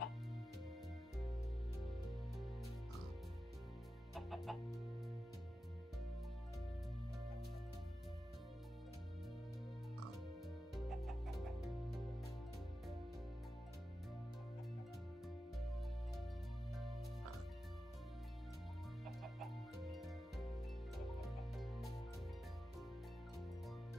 Yeah.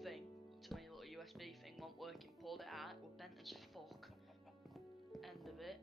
thing to my little USB thing, wasn't working. Pulled it out, was bent as fuck. End of it.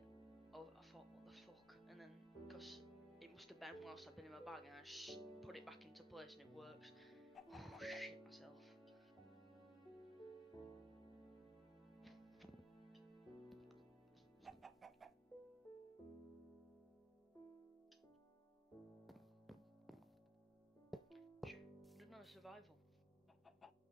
Oh, I thought, what the fuck? And then, because it must have bent whilst I've been in my bag, and I just put it back into place, and it works. Oh, shit myself.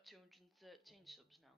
Got 213 subs now.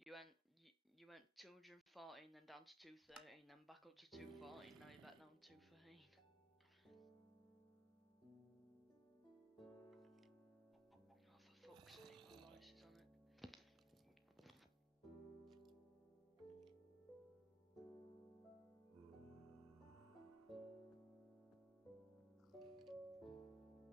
You went you, you went 214 then down to 213 then back up to 214 now you're back down to 213.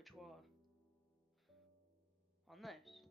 Which one? Hmm. On this?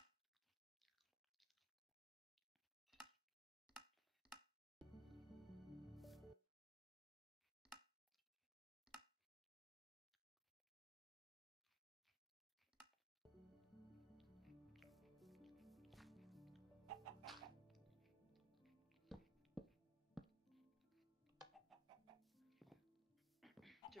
Two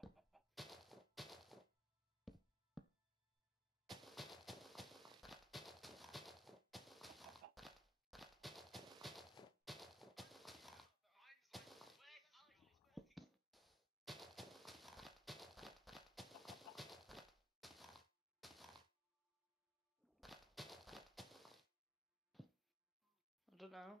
don't.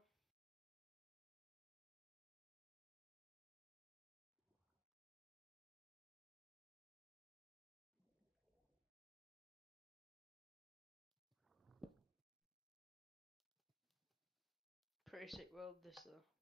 Pretty sick world this though.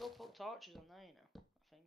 Still put torches on there, you know. I think.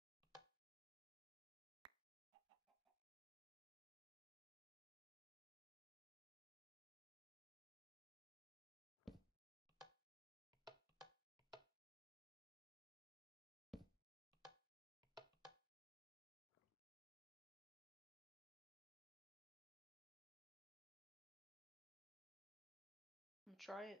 And try it.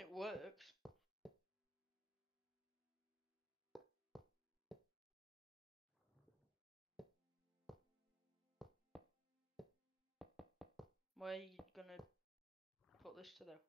It works. Where are you gonna put this to though?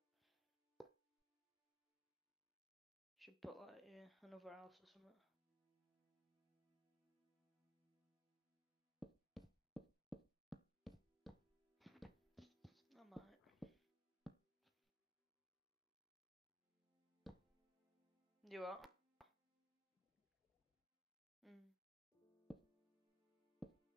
Should put like yeah, another house or something.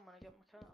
Can when I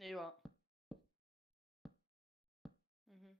You what? Mhm.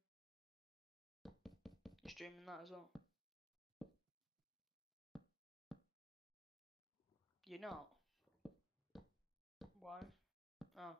You streaming that as well? You're not. Why? Oh.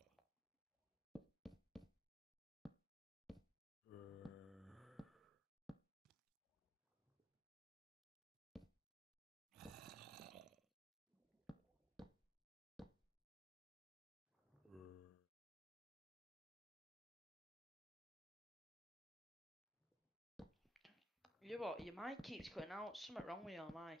You what? Your mic keeps cutting out. Something wrong with your mic.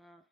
Ah.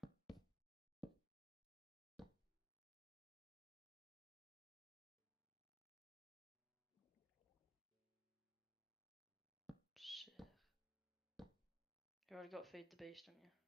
You already got feed the beast, haven't you?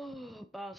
Oh, bad.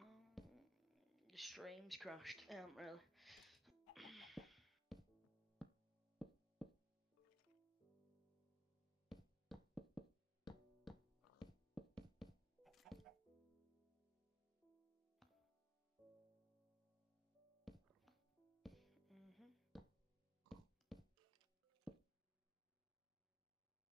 Mm, Your stream's crashed. Haven't really.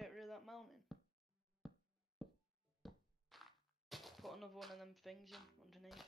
Get rid of that mountain? Put another one of them things in underneath.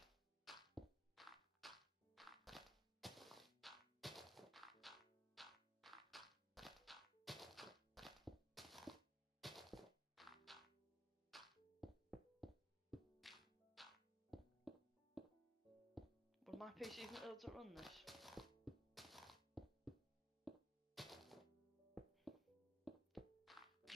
Would my PC be able to run this?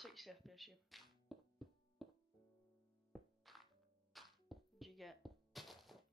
60 FPS you? Do you get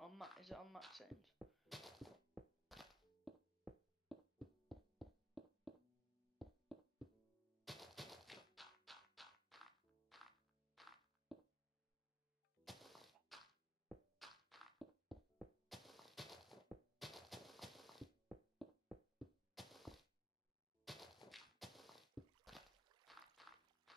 on max? Is it on max settings?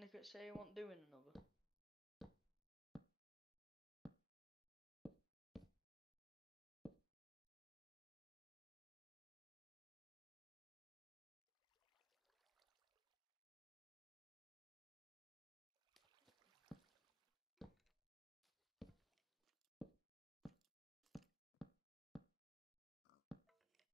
Syndicate say you want doing another.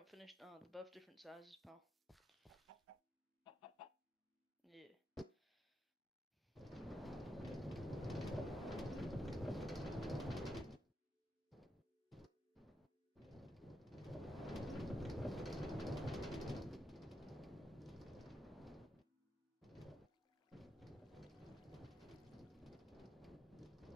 Haven't finished. Uh, oh, they're both different sizes, pal. Yeah.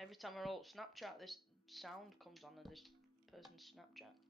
Every time I roll Snapchat, this sound comes on of this person's Snapchat.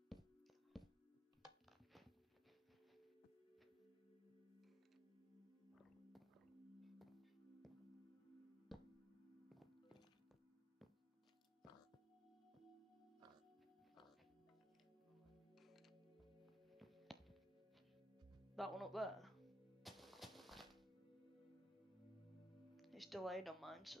It's delayed on mine, so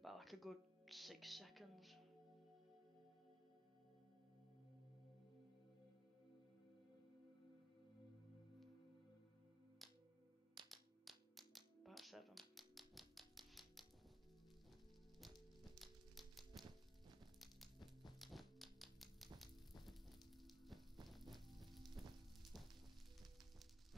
about like a good six seconds.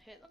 Hit.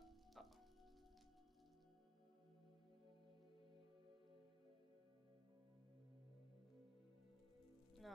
No.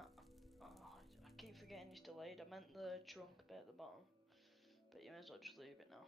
Oh, I keep forgetting it's delayed. I meant the trunk bit at the bottom. But you may as well just leave it now.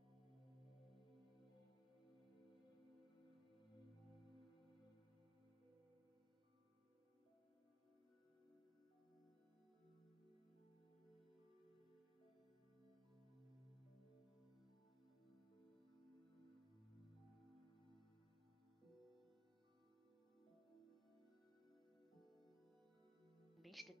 Beasted.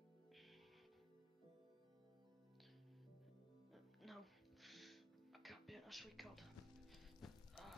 Uh, no. I can't be sweet cod. Ah.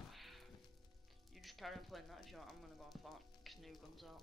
you just carry on playing that if you want. I'm gonna go on fart canoe guns out.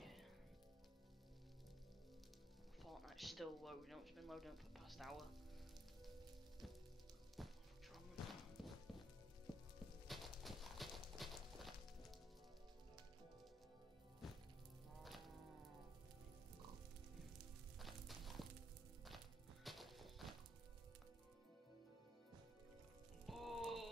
Yeah. Fortnite's still loading up. It's been loading up for the past hour.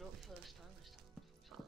Up first time this time.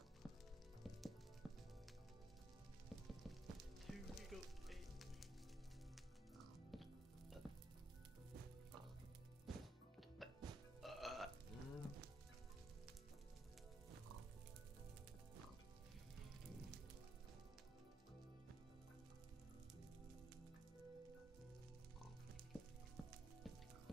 Two gig eight.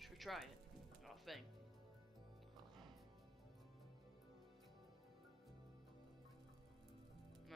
Should we try it?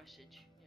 Message, yeah.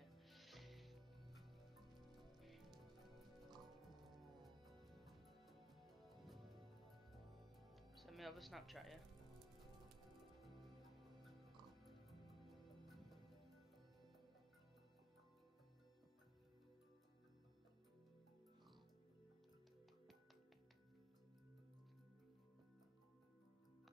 Send me over Snapchat, yeah?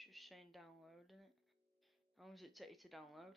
It's just saying download, isn't it? How long does it take you to download?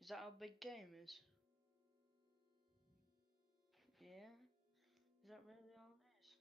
Is that how big game is? Yeah. Is that really all it is?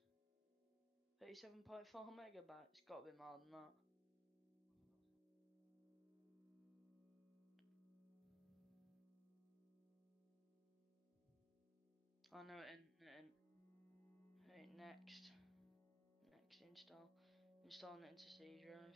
Thirty-seven point four megabytes. It's got to be more than that. Oh no, and and right, next, next install, installing into C drive.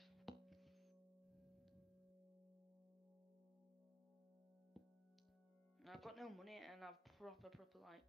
I've got no money and I've proper proper like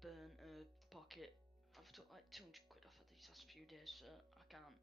burnt a pocket. I've took like 200 quid off of these last few days, so I can't.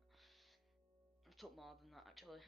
I've took more than that actually.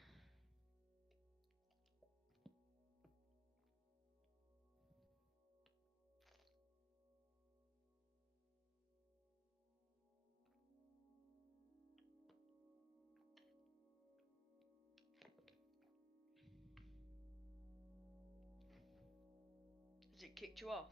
It kicked you off?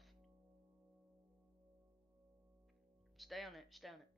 Stay on it, stay on it.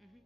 Mhm.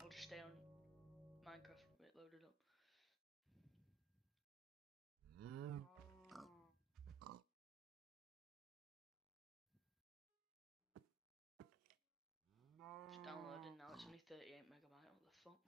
I'll just stay on Minecraft with it loaded up. It's downloading now, it's only 38 megabyte, what the fuck?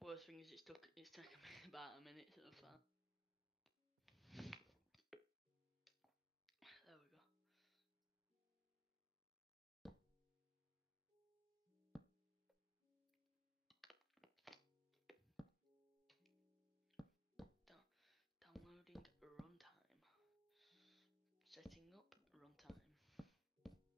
Worst thing is it's took it's taken me about a minute so far.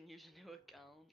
Can use a new account,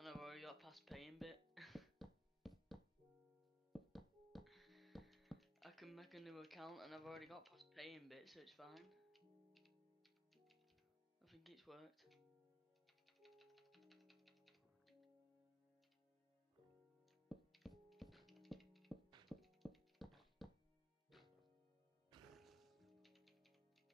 and I've already got past paying bit. I can make a new account, and I've already got past paying bit, so it's fine.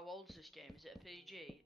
How old's this game? Is it a PG?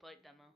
Can demo.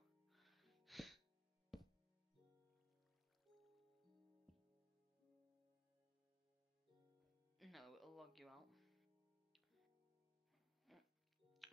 No, it'll log you out.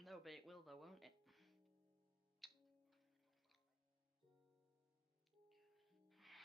No, but it will though, won't it?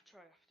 Try after.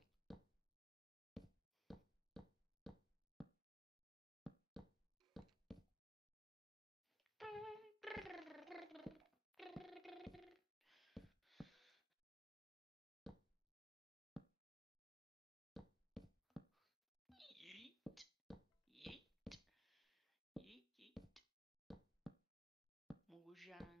Rouge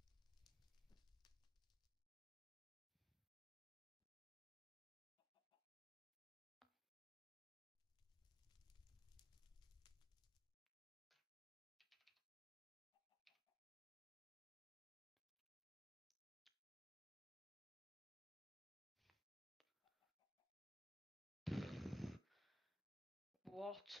What?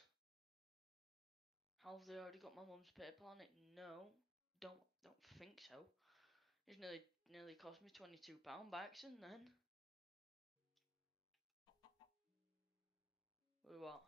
Have they already got my mum's PayPal on it? No, don't don't think so. It's nearly nearly cost me twenty two pound by accident then. With what?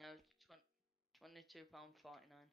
No, twen- twenty-two pound forty-nine.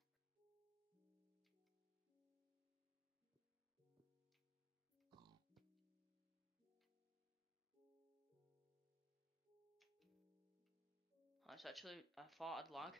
That's actually I thought I'd lag.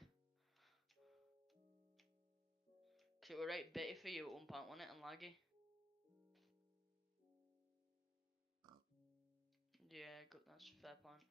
Cause it were right bitty for you at one point, wasn't it, and laggy? Yeah, good. That's a fair point.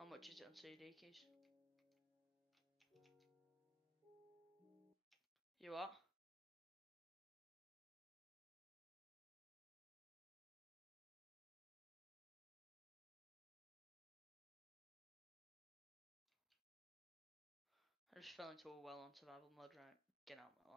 How much is it on CD keys? You what? I just fell into a well on survival mode, right? Get out of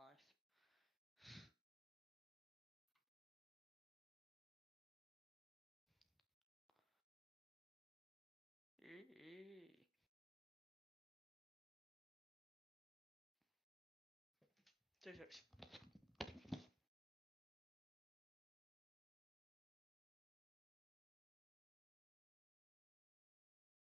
six.